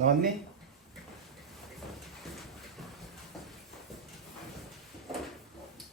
나왔니?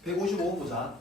(155) 보자.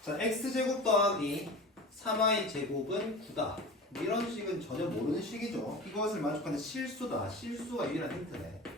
자 x제곱 더하기 3y 제곱은 9다. 이런 식은 전혀 모르는 식이죠. 이것을 만족하는 실수다. 실수가 유일한 힌트네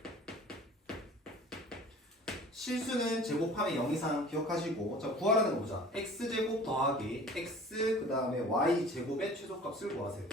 실수는 제곱하면 0 이상 기억하시고 자 구하라는 거 보자. X제곱 더하기 x 그 다음에 y 제곱의 최소값을 구하세요.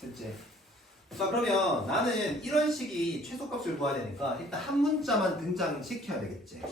됐지? 자 그러면 나는 이런 식이 최소값을 구해야 되니까 일단 한 문자만 등장시켜야 되겠지.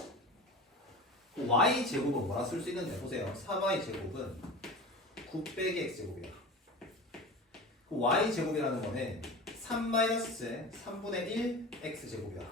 그 y 제곱은 뭐라 쓸 수 있는데 보세요. 3y 제곱은 9 빼기 x 제곱이야. 그 y 제곱이라는 거는 3 마이너스 3분의 1 x 제곱이야.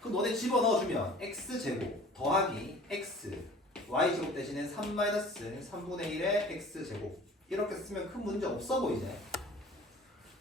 그 너네 집어 넣어주면 x 제곱 더하기 x y 제곱 대신에 3 마이너스 3분의 1의 x 제곱. 이렇게 쓰면 큰 문제 없어 보이지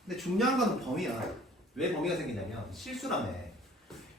근데 중요한 건 범위야. 왜 범위가 생기냐면 실수라며.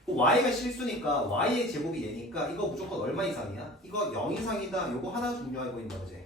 그 y가 실수니까 y의 제곱이 얘니까 이거 무조건 얼마 이상이야? 이거 0 이상이다. 요거 하나 중요해 보인다 그지?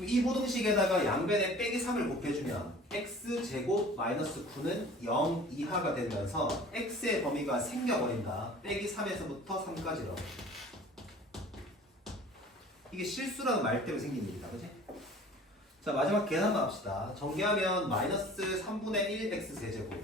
이 보등식에다가 양변에 빼기 3을 곱해주면 x제곱 마이너스 9는 0 이하가 되면서 x의 범위가 생겨버린다. 빼기 3에서부터 3까지로. 이게 실수라는 말 때문에 생긴 일이다. 그지? 자 마지막 계산만 합시다. 전개하면 마이너스 3분의 1 x 세제곱.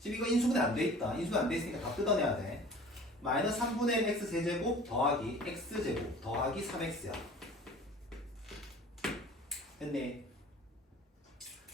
지금 이거 인수분해 안 돼 있다. 인수분해 안 돼 있으니까 다 뜯어내야 돼. 마이너스 3분의 1 x 세제곱 더하기 x 제곱 더하기 3x야 됐네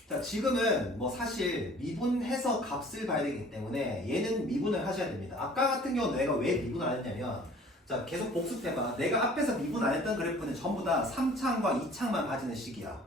자 지금은 뭐 사실 미분해서 값을 봐야 되기 때문에 얘는 미분을 하셔야 됩니다. 아까 같은 경우는 내가 왜 미분을 안 했냐면 자 계속 복습해봐. 내가 앞에서 미분 안 했던 그래프는 전부 다 3창과 2창만 가지는 식이야.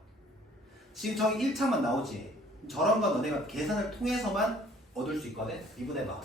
지금 저기 1창만 나오지? 저런 거 너네가 계산을 통해서만 얻을 수 있거든? 미분해봐.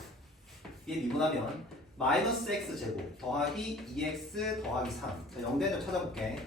얘 미분하면 마이너스 x 제곱 더하기 2x 더하기 3 자, 0대는 좀 찾아볼게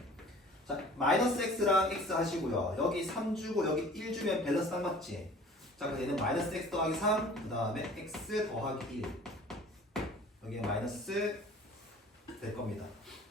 자 마이너스 x랑 x 하시고요. 여기 3 주고 여기 1 주면 밸런스 딱 맞지? 자 그래서 얘는 마이너스 x 더하기 3 그 다음에 x 더하기 1 여기에 마이너스 될 겁니다.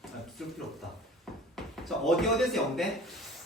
자, 쓸 필요 없다. 자 어디 어디에서 0대?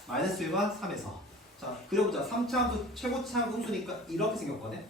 마이너스 1과 3에서. 자 그려보자. 3차 함수 최고차 함수니까 이렇게 생겼거든?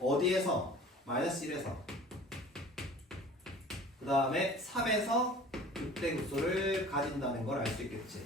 어디에서? 마이너스 1에서. 그 다음에 3에서 극대 급소를 가진다는 걸 알 수 있겠지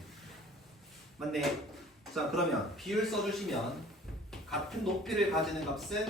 맞네 자 그러면 비율 써주시면 같은 높이를 가지는 값은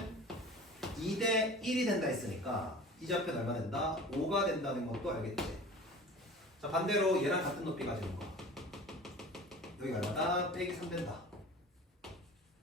2대 1이 된다 했으니까 이 좌표는 얼마 된다? 5가 된다는 것도 알겠지 자 반대로 얘랑 같은 높이 가지는 거 여기가 얼마다? 빼기 3 된다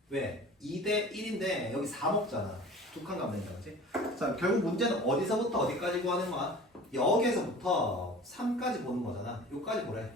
왜? 2대 1인데 여기 4 먹잖아 두칸 가면 된다 그지? 자 결국 문제는 어디서부터 어디까지 구하는 거야? 여기에서부터 3까지 보는 거잖아 여기까지 보래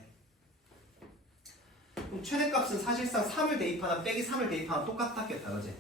그럼 최대값은 사실상 3을 대입하나 빼기 3을 대입하나 똑같았겠다 그지?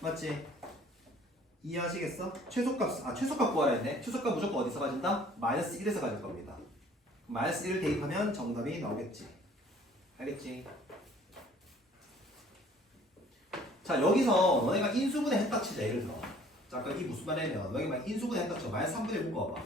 맞지? 이해하시겠어? 최소값 아 최소값 구하라 했네 최소값 무조건 어디서 가진다? 마이너스 1에서 가질 겁니다 마이너스 1을 대입하면 정답이 나오겠지 알겠지? 자 여기서 너네가 인수분해 했다 치자 예를 들어. 자 아까 이 무슨 말이냐면 너희가 막 인수분해 했다 쳐 마이너스 3분의 1 묶어봐.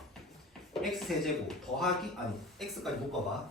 X 세제곱 더하기 아니 x까지 묶어봐.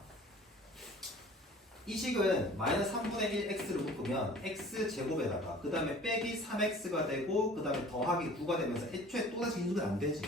이 식은 마이너스 3분의 1 x를 묶으면 x 제곱에다가 그 다음에 빼기 3x가 되고 그 다음에 더하기 9가 되면서 애초에 또다시 인수분해 안 되지.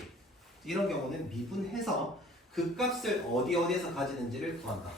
이런 경우는 미분해서 그 값을 어디 어디에서 가지는지를 구한다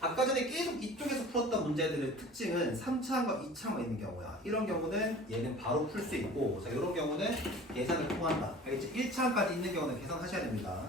아까 전에 계속 이쪽에서 풀었던 문제들의 특징은 3차과 2차만 있는 경우야. 이런 경우는 얘는 바로 풀 수 있고, 자, 이런 경우는 계산을 통한다. 알겠지? 1차까지 있는 경우는 계산하셔야 됩니다.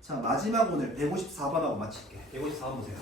자, 마지막 오늘 154번하고 마칠게. 154번 보세요.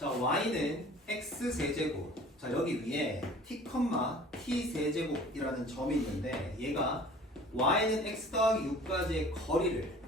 자, y는 x 세제곱. 자, 여기 위에 t, t 세제곱이라는 점이 있는데 얘가 y는 x 더하기 6까지의 거리를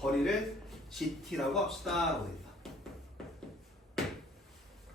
거리를 gt라고 합시다. 라고 되있다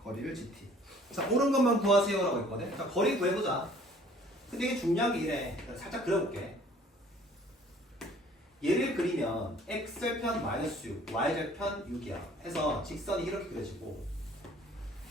거리를 gt. 자, 옳은 것만 구하세요. 라고 했거든. 자, 거리 구해보자. 근데 이게 중요한 게 이래. 살짝 그려볼게. 얘를 그리면 x절편 마이너스 6, y절편 6이야. 해서 직선이 이렇게 그려지고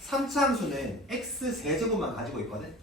3차 함수는 x 세제곱만 가지고 있거든.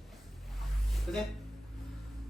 그지?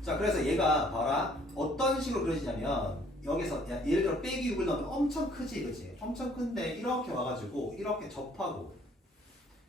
자, 그래서 얘가 봐라. 어떤 식으로 그려지냐면 여기서 야, 예를 들어 빼기 6을 넣으면 엄청 크지, 그지? 엄청 큰데 이렇게 와가지고 이렇게 접하고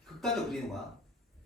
극단적으로 그리는 거야.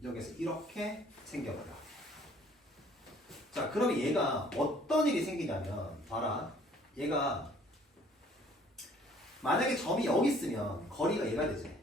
여기서 이렇게 생겨버려. 자, 그러면 얘가 어떤 일이 생기냐면 봐라. 얘가 만약에 점이 여기 있으면 거리가 얘가 되지.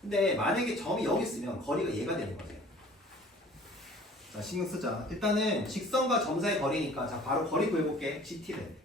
근데 만약에 점이 여기 있으면 거리가 얘가 되는 거지. 자, 신경 쓰자. 일단은 직선과 점 사이 거리니까 자, 바로 거리 구해볼게. GT를.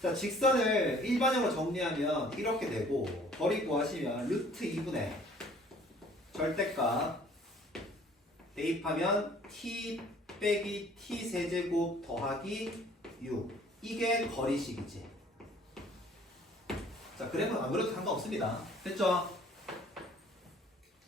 자, 직선을 일반형으로 정리하면 이렇게 되고 거리 구하시면 루트 2분의 절대값 대입하면 t 빼기 t 세제곱 더하기 6 이게 거리식이지. 자, 그래도 상관없습니다. 됐죠?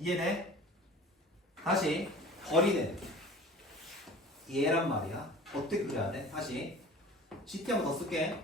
이해돼? 다시 거리는 얘란 말이야. 어떻게 그려야 돼? 다시 GT 한번 더 쓸게.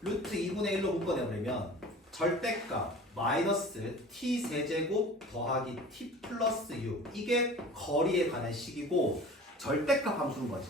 루트 2분의 1로 묶어내버리면 절대값 마이너스 t 세제곱 더하기 t 플러스 6 이게 거리에 관한 식이고 절대값 함수인 거지.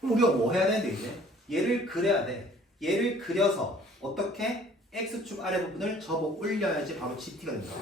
그럼 우리가 뭐 해야 되는데 이제 얘를 그려야 돼. 얘를 그려서 어떻게 x축 아래 부분을 접어 올려야지 바로 GT가 된다.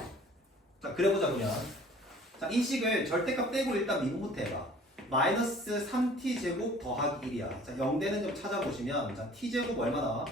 자 그려보자 그러면 자, 이 식을 절대값 떼고 일단 미분부터 해봐. 마이너스 3t 제곱 더하기 1이야. 자, 0되는 점 찾아보시면 자, t 제곱 얼마 나와?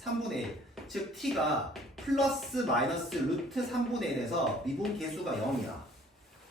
3분의 1. 즉 t가 플러스 마이너스 루트 3분의 1에서 미분 계수가 0이야.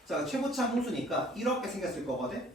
자, 최고차 함수니까 이렇게 생겼을 거거든.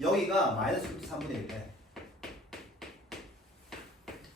여기가 마이너스 루트 3분의 1대.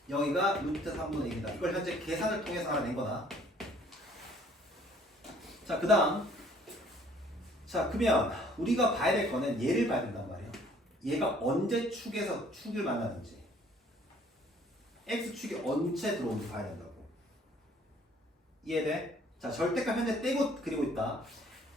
여기가 루트 3분의 1이다. 이걸 현재 계산을 통해서 하나 낸 거다. 자, 그 다음. 자, 그러면 우리가 봐야 될 거는 얘를 봐야 된단 말이야. 얘가 언제 축에서 축을 만나는지. x축이 언제 들어오는지 봐야 된다고. 이해돼? 자, 절대값 현재 떼고 그리고 있다.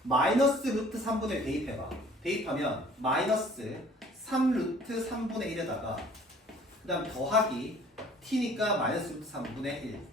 마이너스 루트 3분의 1 대입해봐. 대입하면 마이너스 3 루트 3분의 1에다가 그 다음 더하기 t니까 마이너스 루트 3분의 1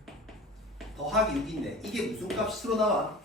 더하기 6인데 이게 무슨 값으로 나와?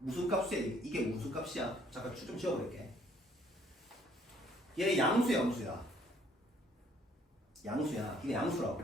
무슨 값이야? 이게? 무슨 값이야? 잠깐 좀 지워볼게. 얘 양수야, 염수야? 양수야. 이게 양수라고.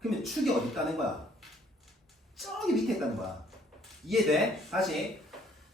그러면 축이 어디 있다는 거야? 저기 밑에 있다는 거야. 이해돼? 다시.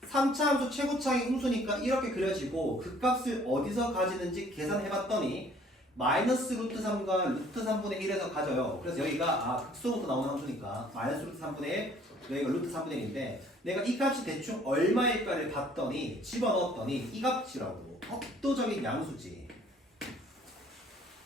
3차 함수 최고차이 음수니까 이렇게 그려지고 그 값을 어디서 가지는지 계산해봤더니 마이너스 루트 3과 루트 3분의 1에서 가져요. 그래서 여기가 아 극소부터 나오는 함수니까 마이너스 루트 3분의 1 여기가 루트 3분의 1인데 내가 이 값이 대충 얼마일까를 봤더니 집어넣었더니 이 값이라고 압도적인 양수지.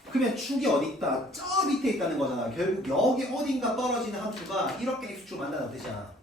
그러면 축이 어디 있다? 저 밑에 있다는 거잖아. 결국 여기 어딘가 떨어지는 함수가 이렇게 x축 만나는 뜻이야.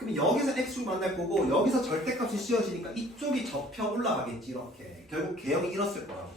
그럼 여기서 x축 만날 거고 여기서 절대값이 씌워지니까 이쪽이 접혀 올라가겠지 이렇게. 결국 개형이 이렇을 거라고.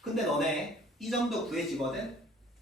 근데 너네 이 점도 구해지거든?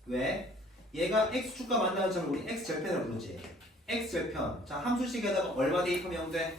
왜? 얘가 x축과 만나는 점을 우리 x절편으로 부르지. x절편. 자 함수식에다가 얼마 대입하면 돼?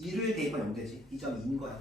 2를 대입하면 0 되지. 이 점이 2인 거야.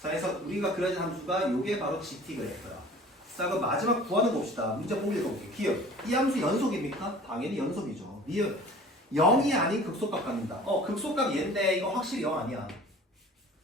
자, 그래서 우리가 그려진 함수가 요게 바로 GT 그래프야. 자, 그럼 마지막 구하는 거 봅시다. 문제 보기 읽어볼게. 기억. 이 함수 연속입니까? 당연히 연속이죠. 미음. 0이 아닌 극소값 갖는다. 어, 극소값 얘인데 이거 확실히 0 아니야.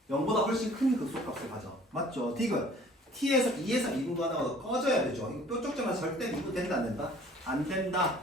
0보다 훨씬 큰 극소값을 가져. 맞죠? 디귿. t에서 2에서 미분도 하나가 꺼져야 되죠. 이거 뾰족점은 절대 미분 된다 안 된다? 안 된다.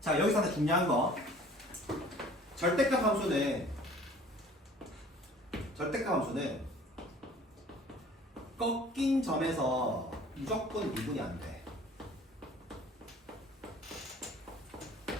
자 여기서 하나 중요한 거 절대값 함수는 절대값 함수는 꺾인 점에서 무조건 미분이 안 돼.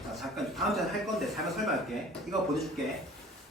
자 잠깐 다음 시간에 할 건데 잠깐 설명할게. 이거 보내줄게.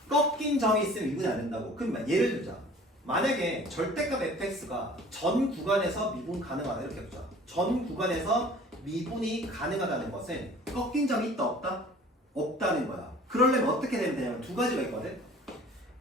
꺾인 점이 있으면 미분이 안 된다고. 그럼 예를 들자. 만약에 절대값 fx가 전 구간에서 미분 가능하다 이렇게 해보자. 전 구간에서 미분이 가능하다는 것은 꺾인 점이 있다 없다? 없다는 거야. 그러려면 어떻게 되면 되냐면 두 가지가 있거든.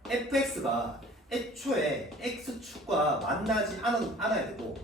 fx가 애초에 x축과 만나지 않, 않아야 되고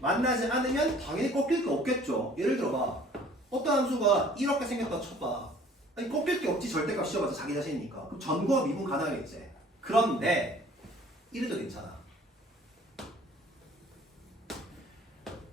만나지 않으면 당연히 꺾일 게 없겠죠. 예를 들어봐. 어, 어떤 함수가 이렇게 생겼다 쳐봐. 아니 꺾일 게 없지 절대값 씌워봐서 자기 자신이니까. 그럼 전과 미분 가능하겠지. 그런데 이래도 괜찮아.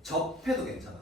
접해도 괜찮아.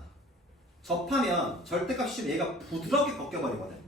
접하면 절대값 씌우면 얘가 부드럽게 꺾여버리거든.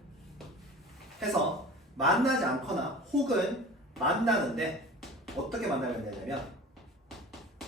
해서 만나지 않거나 혹은 만나는데 어떻게 만나면 되냐면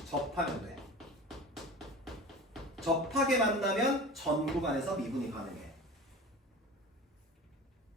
접하면 돼. 접하게 만나면 전 구간에서 미분이 가능해.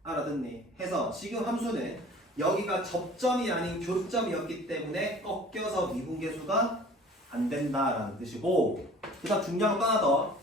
알아듣니? 해서 지금 함수는 여기가 접점이 아닌 교점이었기 때문에 꺾여서 미분 계수가 안 된다라는 뜻이고 그다음 중요한 거 하나 더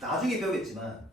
나중에 배우겠지만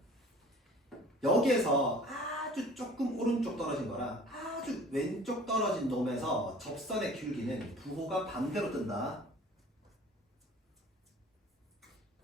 여기에서 아주 조금 오른쪽 떨어진 거랑 아주 왼쪽 떨어진 놈에서 접선의 길기는 부호가 반대로 뜬다.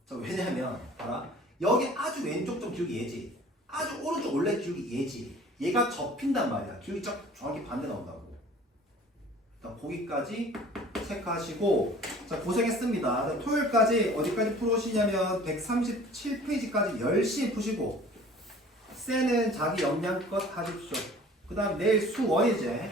자, 왜냐면 봐라. 여기 아주 왼쪽 좀 길기 얘지. 아주 오른쪽 원래 길기 얘지. 얘가 접힌단 말이야. 길기 쫙 정확히 반대 나온다고. 자, 거기까지 체크하시고. 자 고생했습니다. 네, 토요일까지 어디까지 풀어오시냐면 137페이지까지 열심히 푸시고 쌤은 자기 역량껏 하십시오. 그 다음 내일 수원이지.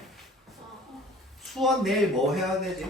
수원 내일 뭐 해야 되지?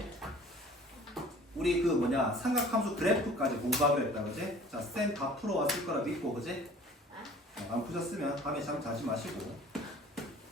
우리 그 뭐냐 삼각함수 그래프까지 공부하기로 했다 그지? 자 쌤 다 풀어왔을 거라 믿고 그지? 어, 안 푸셨으면 밤에 잠 자지 마시고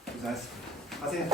고생하셨습니다. 가세요.